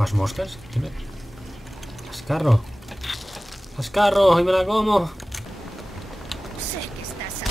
¿Más moscas? ¿Tiene? Cascarro. Cascarro, y me la como. Sé que estás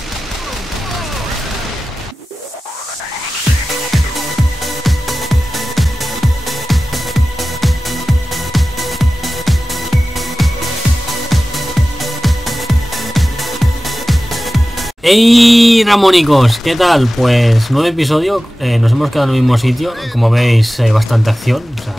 ¡Ey, Ramónicos! ¿Qué tal? Pues nuevo episodio, eh, nos hemos quedado en el mismo sitio, como veis hay bastante acción, o sea,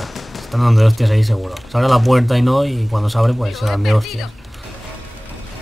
están dando de hostias ahí seguro. Se abre la puerta y no, y cuando se abre pues se dan de hostias.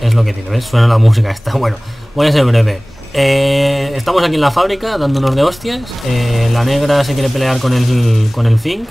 Es lo que tiene, ¿ves? Suena la música esta. Bueno, voy a ser breve. Eh, estamos aquí en la fábrica dándonos de hostias. Eh, la negra se quiere pelear con el, con el Fink.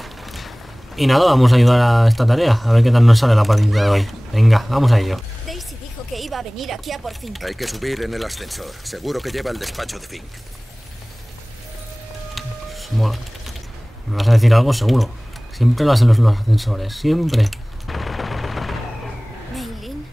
Y nada, vamos a ayudar a esta tarea. A ver qué tal nos sale la partida de hoy. Venga, vamos a ello. Daisy dijo que iba a venir aquí a por fin. Hay que subir en el ascensor. Seguro que lleva el despacho de Fink. Pues mola. ¿Me vas a decir algo? Seguro. Siempre lo hacen los, los ascensores. Siempre. Maylin,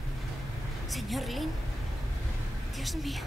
señor Lin. Dios mío,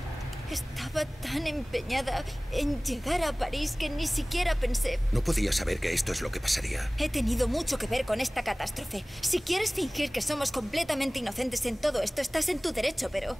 estaba tan empeñada en llegar a París que ni siquiera pensé. No podía saber que esto es lo que pasaría. He tenido mucho que ver con esta catástrofe. Si quieres fingir que somos completamente inocentes en todo esto, estás en tu derecho, pero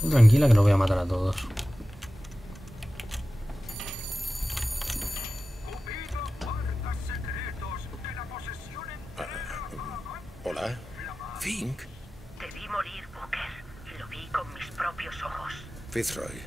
Tú tranquila que lo voy a matar a todos. ¿Hola? ¿Fink? Te vi morir, Booker, y lo vi con mis propios ojos. Fitzroy.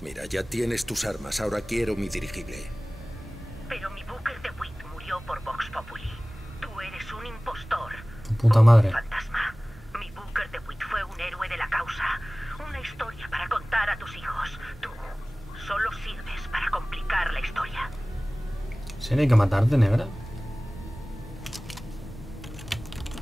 Mira, ya tienes tus armas. Ahora quiero mi dirigible. Pero mi Booker de Witt murió por Vox Populi. Tú eres un impostor. Tu puta madre. Un fantasma. Mi Booker de Witt fue un héroe de la causa. Una historia para contar a tus hijos. Tú solo sirves para complicar la historia. ¿Se hay que matarte, negra?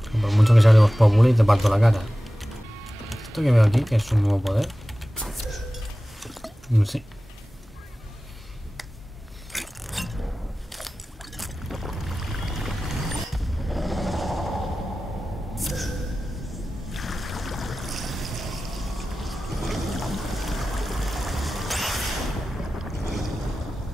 Que Por mucho que sea de Vox Populi te parto la cara. Esto que veo aquí, que es un nuevo poder. Mm, Sí.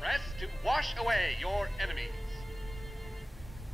Press to wash away your enemies.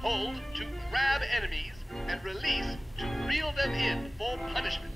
Hold to grab enemies and release to reel them in for punishment.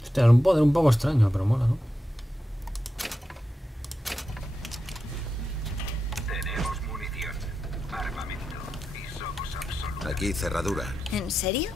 Hostia, es un poder un poco extraño, pero mola, ¿no? Tenemos munición, armamento y somos absolutos. Aquí cerradura. ¿en serio?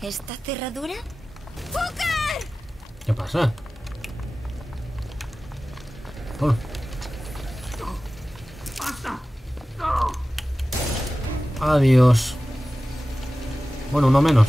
¿Esta cerradura? ¡Booker! ¿Qué pasa? Oh. Adiós. Bueno, uno menos.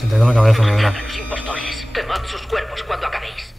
Se te da la cabeza, negra. Los impostores, quemad sus cuerpos cuando acabéis.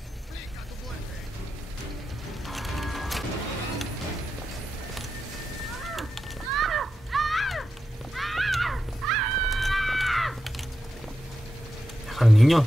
Deja al niño.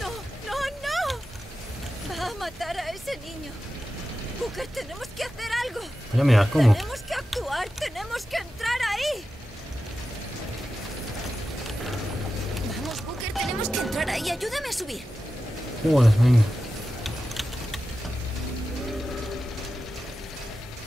¡No, no, no! Va a matar a ese niño. Booker, tenemos que hacer algo. Voy a mirar cómo. Tenemos que actuar, tenemos que entrar ahí. Vamos, Booker, tenemos que entrar ahí. Ayúdame a subir. Joder, venga.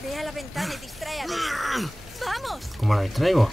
Ve a la ventana y distrae a Daisy. ¡Vamos! ¿Cómo la distraigo?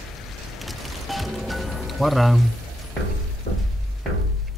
Guarra.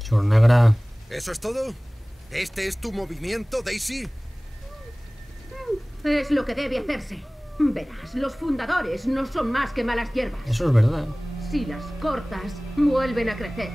Sur negra. ¿Eso es todo? ¿Este es tu movimiento, Daisy? Es lo que debe hacerse. Verás, los fundadores no son más que malas hierbas. Eso es verdad. Si las cortas, vuelven a crecer.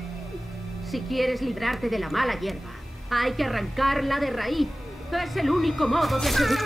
Si quieres librarte de la mala hierba, hay que arrancarla de raíz. Es el único modo de asegurar.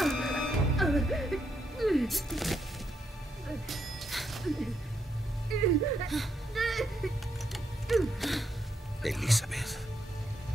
Elizabeth.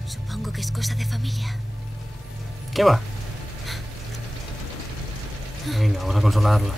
Supongo que es cosa de familia. ¿Qué va? Venga, vamos a consolarla.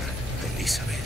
Elizabeth.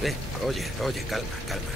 Ve, oye, oye, calma, calma.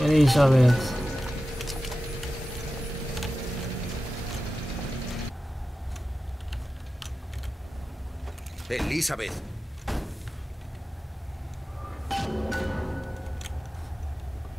Elizabeth. Elizabeth.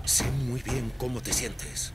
Sé muy bien cómo te sientes.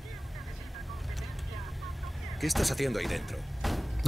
¿Qué estás haciendo ahí dentro?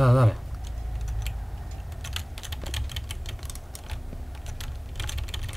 Dale, dale.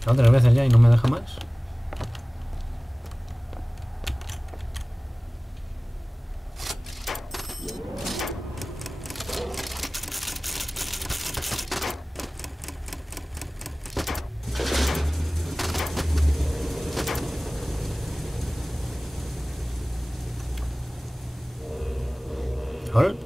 No, tres veces ya y no me deja más.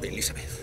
Elizabeth.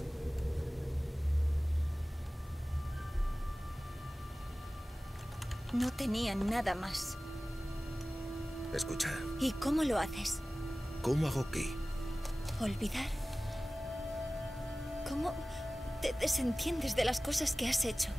No tenían nada más. Escucha, ¿Y cómo lo haces? ¿cómo hago qué? ¿Olvidar? ¿Cómo te desentiendes de las cosas que has hecho?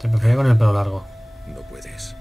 te prefería con el pelo largo. No puedes.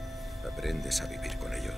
Aprendes a vivir con ello.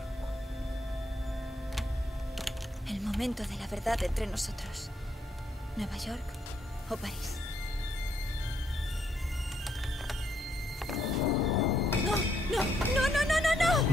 El momento de la verdad entre nosotros. ¿Nueva York o París?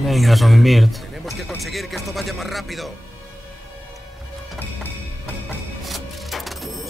Venga, Songbird. Tenemos que conseguir que esto vaya más rápido.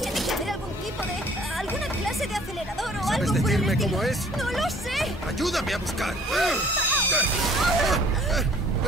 Tiene que haber algún tipo de... alguna clase de acelerador o ¿Sabes algo por el decirme cómo es? No lo sé. ¡Ayúdame a buscar!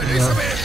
¡Elizabeth!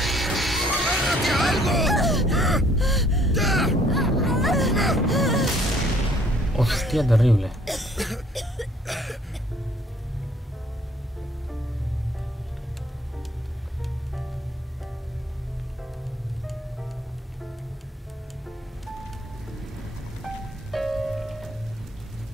¡Agárrate a algo! Hostia, terrible.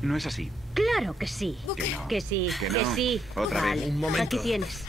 No es así. Claro que sí. Que no. Que sí, Que que, no. sí. Otra vez. vale, Un momento. aquí tienes.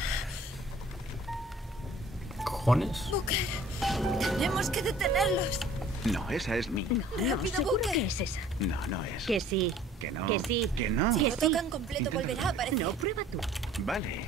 ¿Cojones? Booker, tenemos que detenerlos. No, esa es mi. No, no, Rápido, seguro Booker. que es esa. No, no es. Que sí. Que no. Que sí. Que no. Si Que lo sí. tocan completo volverá a aparecer. No, prueba tú. Vale.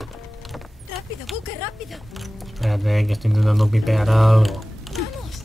Rápido, Booker, rápido. Espérate, que estoy intentando pipear algo. Vamos.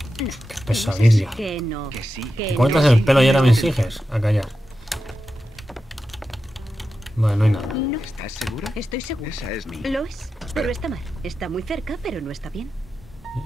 Qué pesadilla. Que no. Que sí. Que Te cortas el pelo y ahora me exiges a callar. Vale, no hay nada. No, ¿Estás segura? estoy seguro. Esa es mi. Lo es, pero está mal. Está muy cerca, pero no está bien.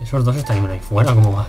Esos dos están ahí fuera, ¿cómo va?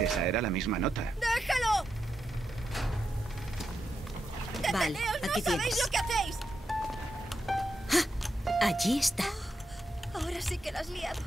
Esa era la misma nota. ¡Déjalo! Vale, aquí ¡No sabéis tienes. lo que hacéis! Allí está. Ahora sí que la has liado.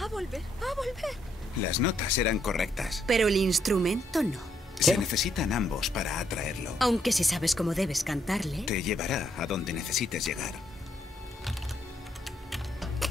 Va a volver, va a volver. Las notas eran correctas. Pero el instrumento no. Se ¿Qué? necesitan ambos para atraerlo. Aunque si sabes cómo debes cantarle. Te llevará a donde necesites llegar.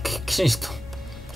¿Qué, qué es esto?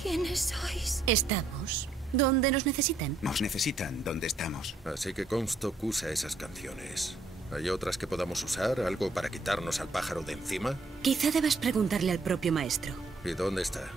¿Quiénes sois? Estamos donde nos necesitan. Nos necesitan donde estamos. Así que Comstock usa esas canciones. ¿Hay otras que podamos usar? ¿Algo para quitarnos al pájaro de encima? Quizá debas preguntarle al propio maestro. ¿Y dónde está?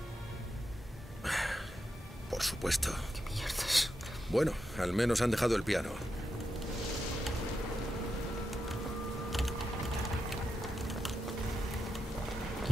Por supuesto. Mierdas. Bueno, al menos han dejado el piano.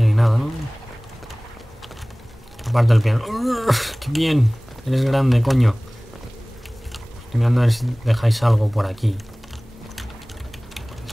Aquí hay nada, ¿no? Aparte del piano. ¡Qué bien! Eres grande, coño. Estoy mirando a ver si dejáis algo por aquí.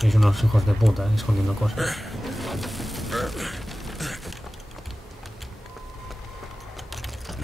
Sois unos hijos de puta, ¿eh? escondiendo cosas.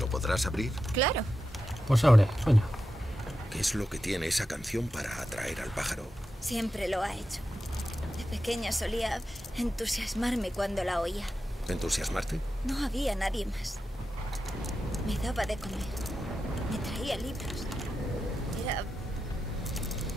¿Lo podrás abrir? Claro. Pues abre, coño. ¿Qué es lo que tiene esa canción para atraer al pájaro? Siempre lo ha hecho. De pequeña solía entusiasmarme cuando la oía. ¿Entusiasmarte? No había nadie más. Me daba de comer. Me traía libros. Era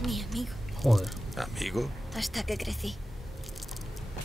mi amigo. Joder. ¿Amigo? Hasta que crecí.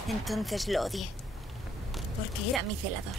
Entonces lo odié. Porque era mi celador.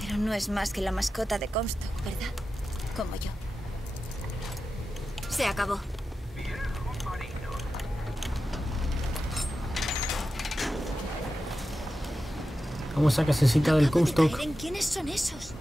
Pero no es más que la mascota de Comstock, ¿verdad? Como yo. Se acabó. Vamos a casecita del de Comstock. quiénes son esos.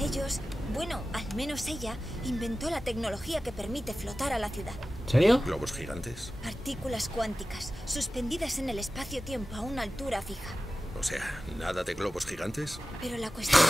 Ellos, bueno, al menos ella, inventó la tecnología que permite flotar a la ciudad. ¿En serio? ¿Globos gigantes? Partículas cuánticas, suspendidas en el espacio-tiempo a una altura fija. O sea, ¿nada de globos gigantes? Pero la cuestión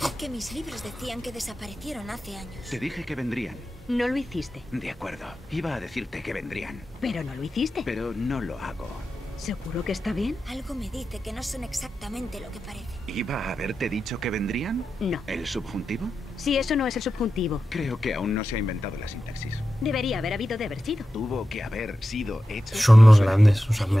es que mis libros decían que desaparecieron hace años. Te dije que vendrían. No lo hiciste. De acuerdo. Iba a decirte que vendrían. Pero no lo hiciste. Pero no lo hago. ¿Seguro que está bien? Algo me dice que no son exactamente lo que parece. ¿Iba a haberte dicho que vendrían? No. ¿El subjuntivo? Si eso no es el subjuntivo. Creo que aún no se ha inventado la sintaxis. Debería haber habido de haber sido. Tuvo que haber sido hecho. Son los grandes, o sea, me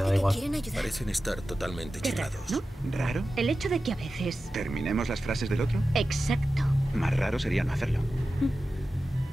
da igual. Parecen estar totalmente chilados. ¿no? ¿Raro? El hecho de que a veces... ¿Terminemos las frases del otro? Exacto. Más raro sería no hacerlo.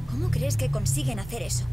¿Cómo crees que consiguen hacer eso?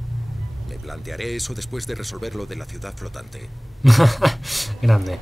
Me plantearé eso después de resolver lo de la ciudad flotante. Grande.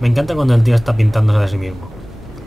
Me encanta cuando el tío está pintándose de sí mismo.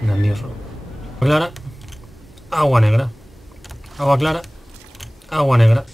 Grandioso. Agua clara. Agua negra. Agua clara. Agua negra.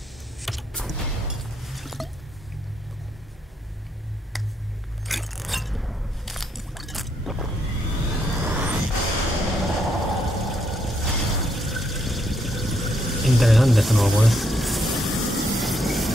Interesante este nuevo poder.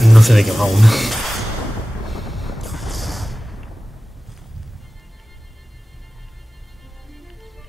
No sé de qué va aún.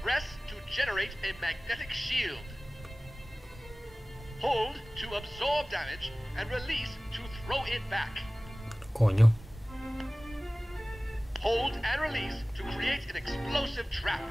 Press to generate a magnetic shield. Hold to absorb damage and release to throw it back. Coño. Hold and release to create an explosive trap.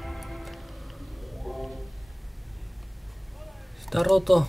Está roto.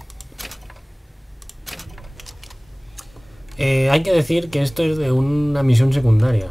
Eh, hay que decir que esto es de una misión secundaria,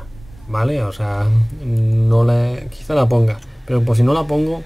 ¿vale? O sea, no la, quizá la ponga, pero por si no la pongo,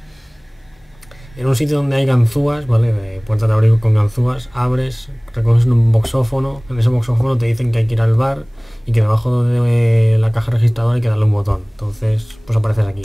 en un sitio donde hay ganzúas, ¿vale? De puerta de abrir con ganzúas, abres, recoges un boxófono, en ese boxófono te dicen que hay que ir al bar y que debajo de la caja registradora hay que darle un botón. Entonces, pues apareces aquí.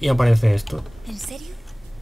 Y aparece esto. ¿En serio?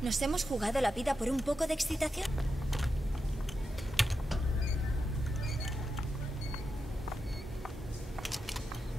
¿Nos hemos jugado la vida por un poco de excitación?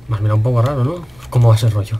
Más mira un poco raro, ¿no? ¿Cómo va ese rollo?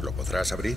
¿Lo podrás abrir?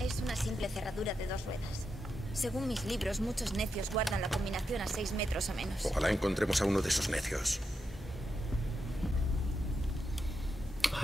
Es una simple cerradura de dos ruedas. Según mis libros, muchos necios guardan la combinación a 6 metros o menos. Ojalá encontremos a uno de esos necios.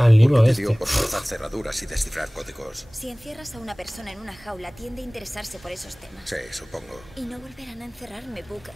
El libro ¿Por qué te este. dio por forzar cerraduras y descifrar códigos? Si encierras a una persona en una jaula, tiende a interesarse por esos temas. Sí, supongo. Y no volverán a encerrarme, Booker.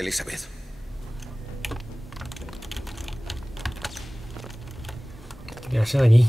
Elizabeth, Quería ser aquí.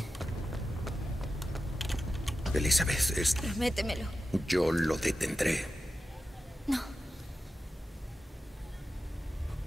Elizabeth, es... Prométemelo. yo lo detendré.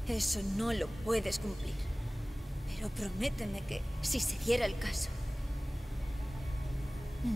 Eso no lo puedes cumplir. Pero prométeme que, si se diera el caso,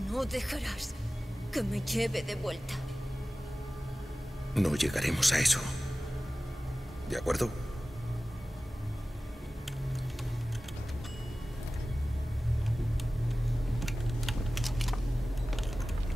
no dejarás que me lleve de vuelta. No llegaremos a eso. ¿De acuerdo?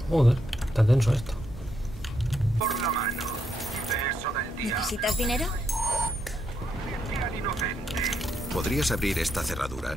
Joder, está tenso esto. ¿Necesitas dinero? ¿Podrías abrir esta cerradura?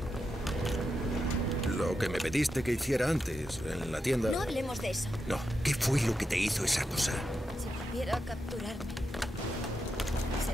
Lo que me pediste que hiciera antes, en la tienda. No hablemos de eso. No, ¿qué fue lo que te hizo esa cosa? Si volviera a capturarme,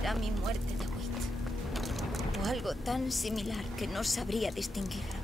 será mi muerte de Witt. O algo tan similar que no sabría distinguirlo.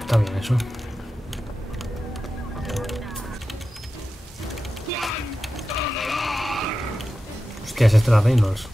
Está bien eso. Hostia, es este la Reynolds.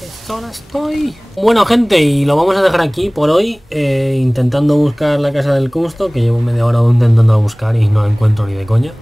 ¿Qué zona estoy? Bueno, gente, y lo vamos a dejar aquí por hoy. eh, intentando buscar la casa del Custo, que llevo media hora intentando buscar y no la encuentro ni de coña.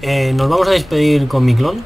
Eh, nos vamos a despedir con mi clon.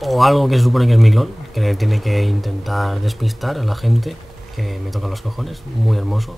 o algo que se supone que es Milón, que tiene que intentar despistar a la gente, que me tocan los cojones, muy hermoso.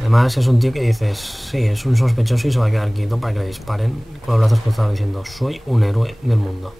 Además es un tío que dices, sí, es un sospechoso y se va a quedar quieto para que le disparen con los brazos cruzados diciendo, soy un héroe del mundo.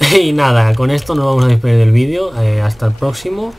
y nada, con esto nos vamos a despedir del vídeo, eh, hasta el próximo.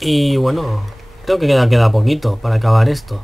Y bueno, creo que queda, queda poquito para acabar esto.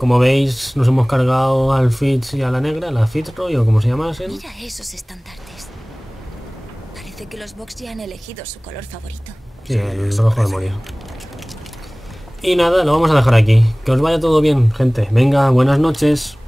Como veis, nos hemos cargado al Fitz y a la negra, la Fitzroy o como se llamasen. Mira esos estandartes. Parece que los Vox ya han elegido su color favorito. Sí, el rojo de morir. Y nada, lo vamos a dejar aquí. Que os vaya todo bien, gente. Venga, buenas noches.